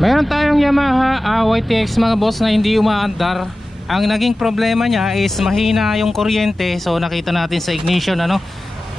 Meron tayong Yamaha ah, YTX mga boss na hindi umaandar. Ang naging problema niya is mahina yung kuryente. So nakita natin sa ignition ano.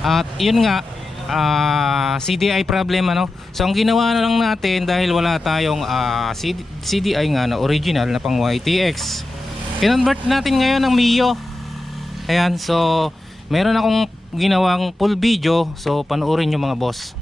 At yun nga ah, CDI problem ano. So ang ginawa na lang natin dahil wala tayong ah, CD CDI nga na original na pang YTX. Kinonvert natin ngayon ng Mio. Ayan, so meron akong ginawang full video. So panoorin nyo mga boss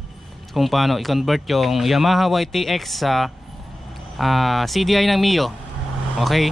kung paano i-convert yung Yamaha YTX sa ah, CDI ng Mio. Okay?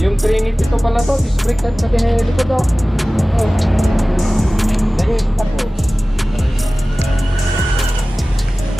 Yung Trinity to pala to, disc brake at sa likod oh. Oh. Dahil tapos.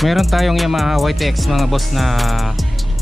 Meron tayong Yamaha YTX mga boss na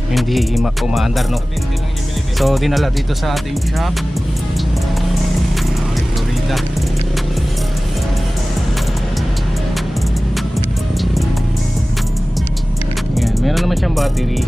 hindi ma- umaandar no. So dinala dito sa ating shop. Florida. Yan, meron naman siyang battery.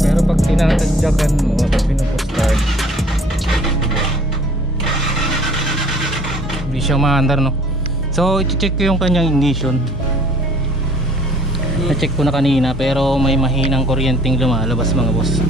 Pero pag tinatadyakan mo, pag pinapostart, hindi siya maandar no so i-check ko yung kanyang ignition. Na-check ko na kanina pero may mahinang kuryenteng lumalabas mga boss.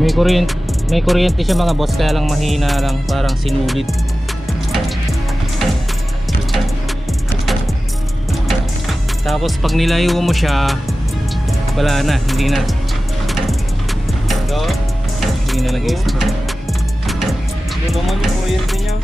May kuryente may kuryente siya mga boss kaya lang mahina lang parang sinulit. Tapos pag nilayo mo siya wala na, hindi na? Hindi na lagi Yun naman yung kuryente niya.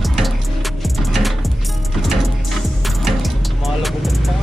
Malabot pa.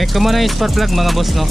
check ko muna yung spark plug mga boss no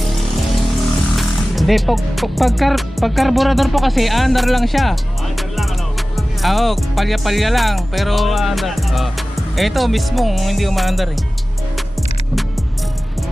hindi, pag, pag, pag, kar- pag carburetor po kasi under lang siya Under lang ano? Oo, palya-palya lang pero under oh. ito mismo hindi umaandar eh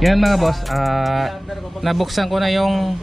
yan mga boss ah, nabuksan ko na yung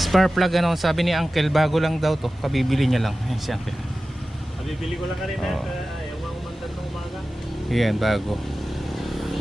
spark plug ano, sabi ni uncle bago lang daw to kabibili niya lang yan si uncle Nabibili ko lang kanina. Kaya Ayaw mo umandar ng umaga. Yan, bago.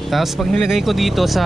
Tapos pag nilagay ko dito sa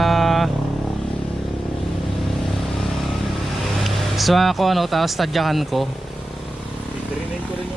sa ako ano, tapos tadyakan ko,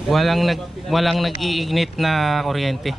walang nag walang nag-iignite na kuryente.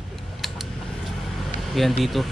Yan dito.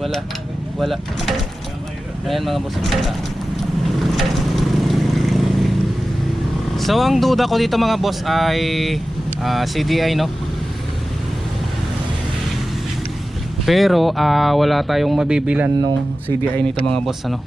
Wala. Wala. Ayan mga boss, wala. So ang duda ko dito mga boss ay ah, CDI no. Pero ah, wala tayong mabibilan nung CDI nito mga boss ano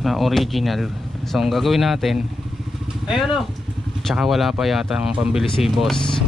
na original. So ang gagawin natin, Ayun o. tsaka wala pa yata ang pambili si boss.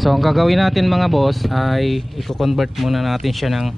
So ang gagawin natin mga boss ay i-convert muna natin siya ng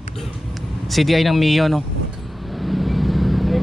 CDI ng Mio no.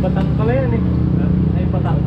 Batang pala yan eh. Batang. May batang.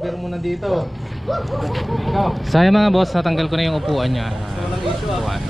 Iber mo na dito. Ikaw. Saya mga boss, natanggal ko na yung upuan niya. Walang issue ah. Upuan.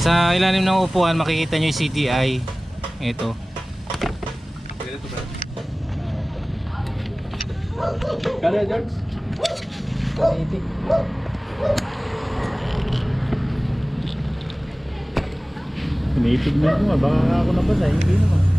Sa ilalim ng upuan makikita nyo yung CDI. Ito. Kaya George? 180. Tinitignan ko nga, baka ako nabasa, hindi naman.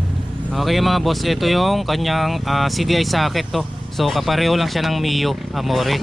Okay mga boss, ito yung kanyang ah, CDI socket to. So kapareho lang siya ng Mio Amore.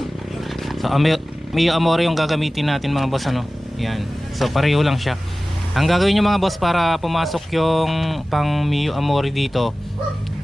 So Mio Amore yung gagamitin natin mga boss ano. Yan. So pareho lang siya. Ang gagawin nyo mga boss para pumasok yung pang Mio Amore dito,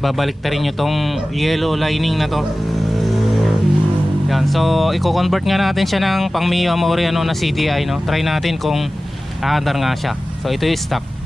babalik rin nyo tong yellow lining na to. Yan. So i-convert nga natin siya ng pang Mio Amore ano na CDI no. Try natin kung aandar nga siya. So ito yung stock.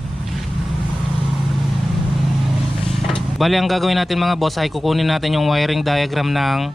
Bali ang gagawin natin mga boss ay kukunin natin yung wiring diagram ng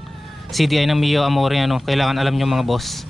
CDI ng Mio Amore ano. Kailangan alam nyo mga boss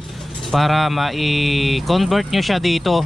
para mai-convert nyo siya dito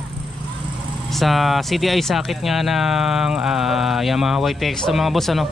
sa CDI socket nga ng ah, Yamaha YTX to mga boss ano.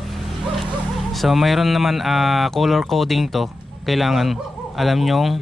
So mayroon naman ah, color coding to. Kailangan alam nyo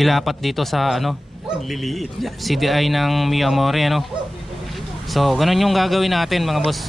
ilapat dito sa ano Liliit. CDI ng Mio Amore ano. So ganun yung gagawin natin mga boss.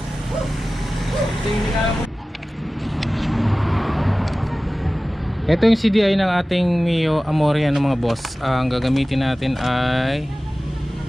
Ito yung CDI ng ating Mio Amoria ano ng mga boss. Ang gagamitin natin ay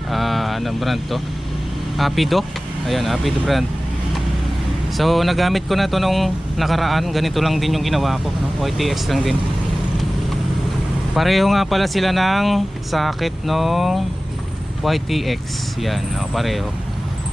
uh, anong brand to? Apido. Ayun, Apido brand. So nagamit ko na to nung nakaraan. Ganito lang din yung ginawa ko, no? OTX lang din. Pareho nga pala sila ng sakit nung YTX. Yan, no, pareho.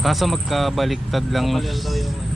Kaso magkabaliktad lang yung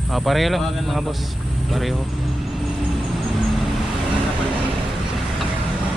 Ah, pareho lang Tawagan mga boss. Pareho.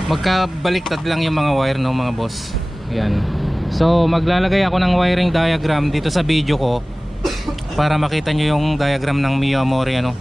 Magkabaliktad lang yung mga wire no mga boss. Yan. So maglalagay ako ng wiring diagram dito sa video ko para makita nyo yung diagram ng Mio Amore ano.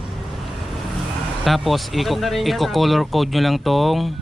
Tapos iko iko color code nyo lang tong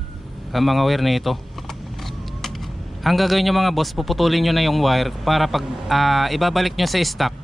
ang mga wire na ito. Ang gagawin nyo mga boss, puputulin nyo na yung wire para pag ah, ibabalik nyo sa stock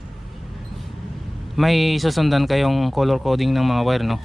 may susundan kayong color coding ng mga wire no?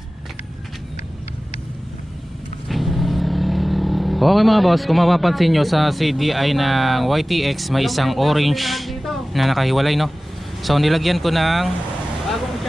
Okay mga boss, kung mapapansin nyo sa CDI ng YTX may isang orange na nakahiwalay no? So nilagyan ko ng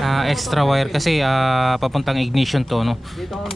ah, extra wire kasi ah, papuntang ignition to no?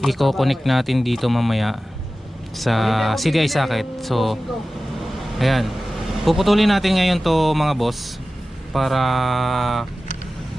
Iko-connect natin dito mamaya sa CDI socket. So ayan. Puputulin natin ngayon to mga boss para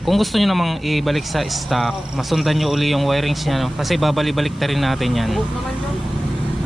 kung gusto nyo namang ibalik sa stock masundan nyo uli yung wirings niya no? kasi babali-balik ta rin natin yan naman yun.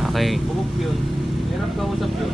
okay Bubok yun. Kausap yun.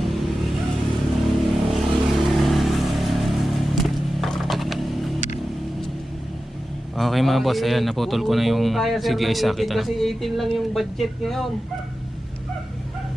okay mga boss ayan naputol ko na yung CDI socket 18 ano? Kasi 18 lang yung budget ngayon.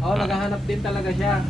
Oo, naghahanap din talaga siya.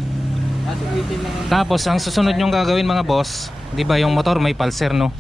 Kasi 18 lang yung tapos ang susunod nyong gagawin mga boss di ba yung motor may pulser no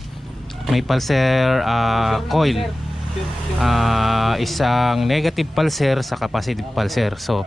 may pulser ah, coil. Ah, isang negative pulser sa positive pulser so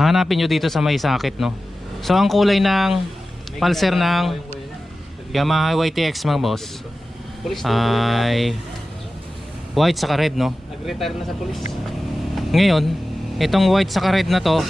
hanapin nyo dito sa may socket no? So ang kulay ng pulser ng Yamaha YTX mga boss ay white saka red no? Nag-retire na sa police. ngayon itong white saka red na to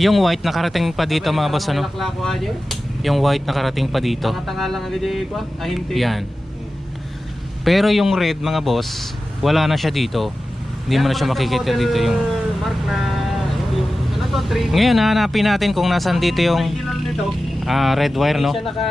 yung white nakarating pa dito mga boss ano? Yung white nakarating pa dito. Tanga-tanga lang agad dito. Ahinti. yan pero yung red mga boss wala na siya dito hindi mo na siya makikita dito yung Mark na yung ano to, three. ngayon hanapin natin kung nasan dito yung Original nito. ah, red wire no Hindi siya naka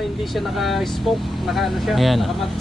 hindi siya naka-spoke, naka ano siya, Ayan. naka-max.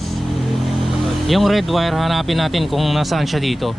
yung red wire hanapin natin kung nasaan siya dito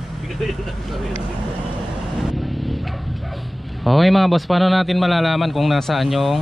okay mga boss paano natin malalaman kung nasaan yung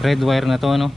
red wire na to no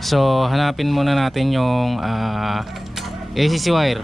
so hanapin muna natin yung ah, ACC wire.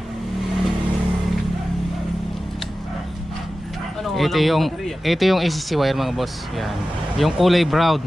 Ito yung ito yung ACC wire mga boss. Yan. Yung kulay brown.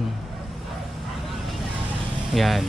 Yan.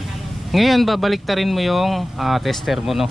Ngayon babalik ta rin mo yung ah, tester mo no?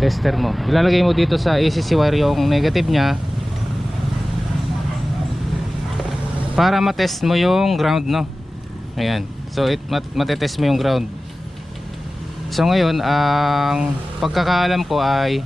Tester mo. Ilalagay mo dito sa ACC wire yung negative nya para matest mo yung ground no? Ayan. So it mat matetest mo yung ground so ngayon ang pagkakaalam ko ay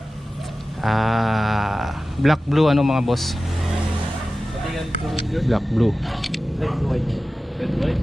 ah black blue ano mga boss black blue Red white. Red white.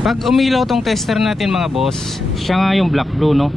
Pag umilaw tong tester natin mga boss, siya nga yung black blue no.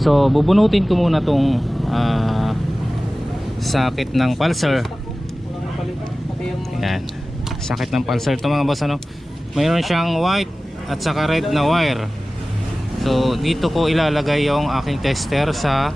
So bubunutin ko muna tong ah, sakit ng pulsar. Ayan. Sakit ng pulsar to mga boss ano. Mayroon siyang white at saka red na wire. So dito ko ilalagay yung aking tester sa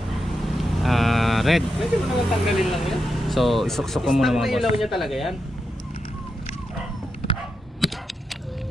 ah, red. Pwede mo naman tanggalin lang yan. So isuksok ko muna mga ilaw boss. niya talaga yan.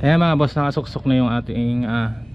Ayan mga boss, nakasuksok na yung ating ah,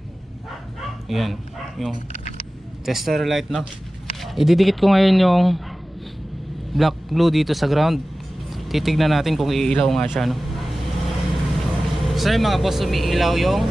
Ayan, yung tester light no. Ididikit ko ngayon yung black blue dito sa ground. Titignan natin kung iilaw nga siya no. So yun mga boss, umiilaw yung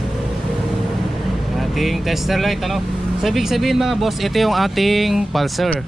ating tester light ano. So ibig sabihin mga boss, ito yung ating pulsar.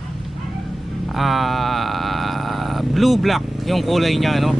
Ah, blue black yung kulay niya no.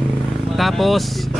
Tapos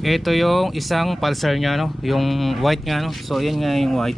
ito yung isang pulsar niya no, yung white nga no. So yan nga yung white.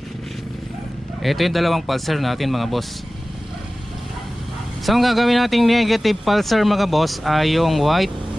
Ito yung dalawang pulsar natin mga boss. So ang gagawin nating negative pulsar mga boss ay yung white.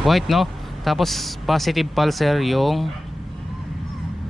White no. Tapos positive pulsar yung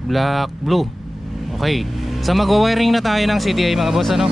black blue. Okay. So magwa-wiring na tayo ng CDI mga boss ano.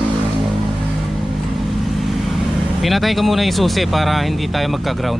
Pinatay ko muna yung susi para hindi tayo magka-ground.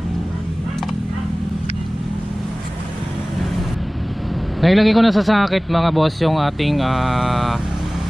Nailagay ko na sa sakit mga boss yung ating ah,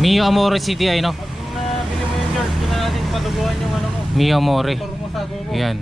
Mio Amore CTI no. Nabili mo yung George, doon na natin patubuhan yung ano mo. Mio Amore. Sa. Yan.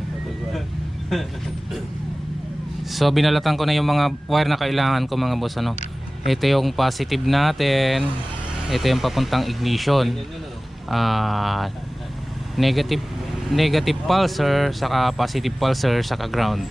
So binalatan ko na yung mga wire na kailangan ko mga boss ano. Ito yung positive natin. Ito yung papuntang ignition. Ah negative negative pulsar saka positive pulsar saka ground.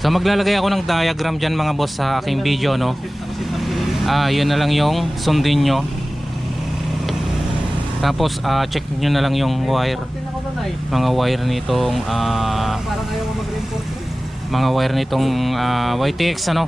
So maglalagay ako ng diagram diyan mga boss sa aking video no. Ah yun na lang yung sundin nyo. Tapos ah check nyo na lang yung wire mga wire nitong ah, mga wire nitong ah, YTX ano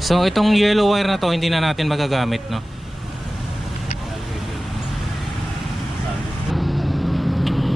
so itong yellow wire na to hindi na natin magagamit no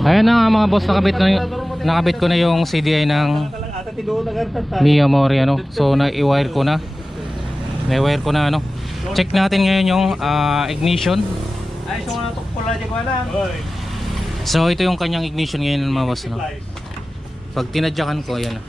ayan na nga mga boss nakabit, na, nakabit ko na yung CDI ng Talang ata tido nagartan ta. Mia Mori ano so na-wire ko na na-wire ko na ano check natin ngayon yung ah, ignition. Oy. so ito yung kanyang ignition ngayon mga boss no pag tinadyakan ko ayan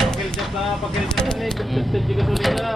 Pagkilchat na, pagkilchat na, tututut di ka tuloy na.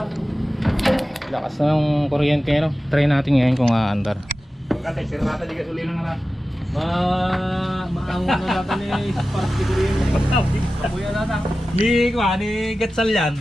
lakas na yung kuryente no try natin ngayon kung aandar Pagkatay, sirata di ka tuloy na. Ma, maang na natin ni Spark di ko rin. Kuya nata. Ni kwa ni Getsal yan.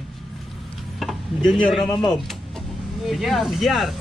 Junior mo. Yes. Si JR.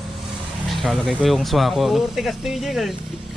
Kalagay ko yung swako. no? Ako tigas TJ kay.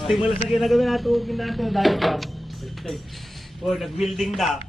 Timala sa ginagawa nato ginagawa dahil pa. Or nag-building na.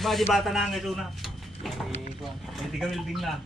Ba di bata na ngayon na. Hindi ka building na.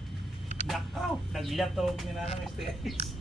Nakaw, nag-laptop ni nanang STS.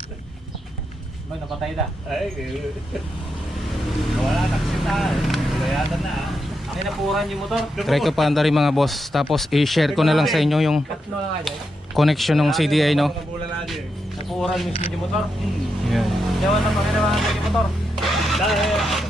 Ba, napatay na. Ay, eh. wala taksin na. Bayatan na. ah. Ay, napuran yung motor. Try ko pa andar yung mga boss. Tapos i-share ko na lang sa inyo yung Tatlo na nga dyan. connection ng CDI no. Na. Napuran mismo yung motor. Yan. Yawan na pakinawa yung motor.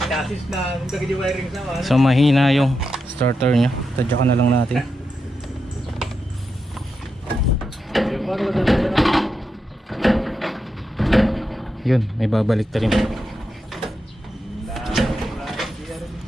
Chassis na, kagadi wiring sa mga. So mahina yung starter niya. Tadyakan na lang natin. Yun, may babalik ta rin.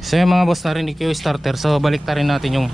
So yung mga boss narinig yung starter. So balik ta rin natin yung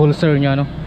pulsar niya no.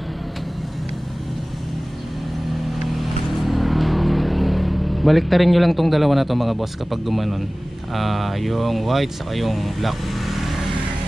Balik ta rin nyo lang tong dalawa na to mga boss kapag gumanon. Ah, yung white saka yung black.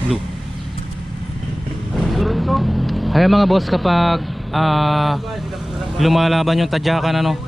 Blue. Hay mga boss kapag ah, lumalaban yung tadyakan ano.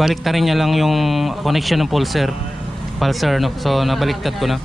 Balik ta rin niya lang yung connection ng pulsar. Pulsar no. So nabaliktad ko na.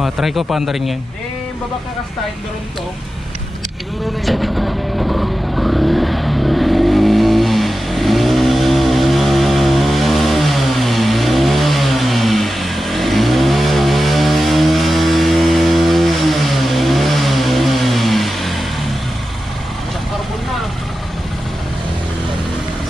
Ah, try ko paanda rin ngayon. Eh, babak na ka-style, durun ko. Siguro na yung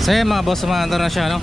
So yun, mga boss, umaandar na.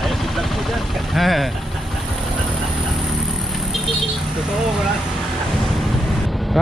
Ayos si vlog ko dyan. Totoo, wala.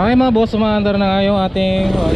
Okay mga boss, umaandar na nga yung ating no?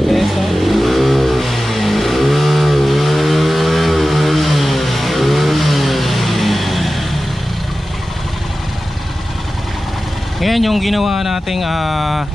Ngayon yung ginawa nating ah,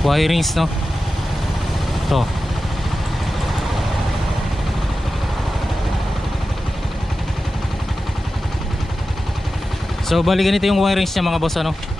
wirings no. To. So bali ganito yung wirings niya mga boss ano.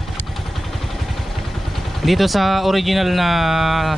Dito sa original na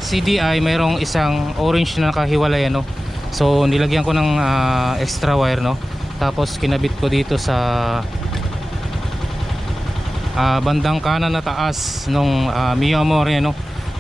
CDI mayroong isang orange na nakahiwalay ano. So nilagyan ko ng ah, extra wire no. Tapos kinabit ko dito sa ah, bandang kanan na taas nung uh, Mia Moreno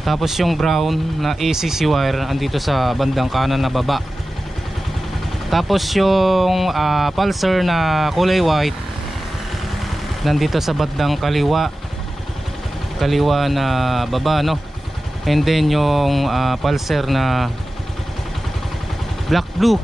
tapos yung brown na ACC wire andito sa bandang kanan na baba tapos yung ah, pulsar na kulay white nandito sa bandang kaliwa kaliwa na baba no? And then yung ah, pulsar na black blue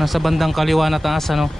nasa bandang kaliwa na taas ano?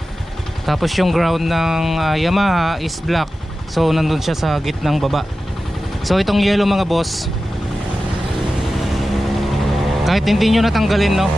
Tapos yung ground ng ah, Yamaha is black. So nandun siya sa gitnang baba. So itong yellow mga boss kahit hindi nyo natanggalin no?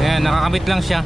Ayan nakakabit lang siya.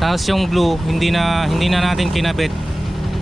Tapos yung blue hindi na hindi na natin kinabit.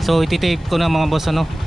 So ititape ko na mga boss ano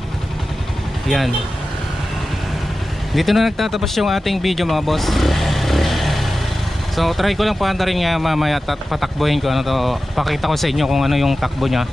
yan. Dito na nagtatapos yung ating video mga boss. So try ko lang paanda rin nga mamaya patakbuhin ko ano to. Pakita ko sa inyo kung ano yung takbo nya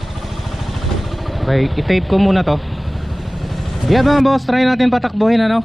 Okay, i-tape ko muna to. Yan mga boss, try natin patakbuhin ano.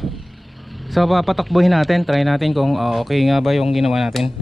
So papatakbuhin natin, try natin kung ah, okay nga ba yung ginawa natin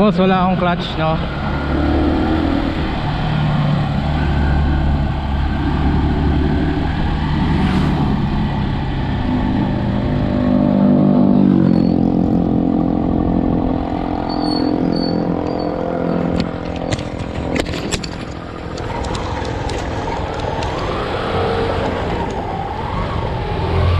Boss, wala akong clutch no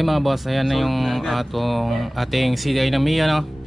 Okay mga boss, ayan na yung atong ating CDI na Mia no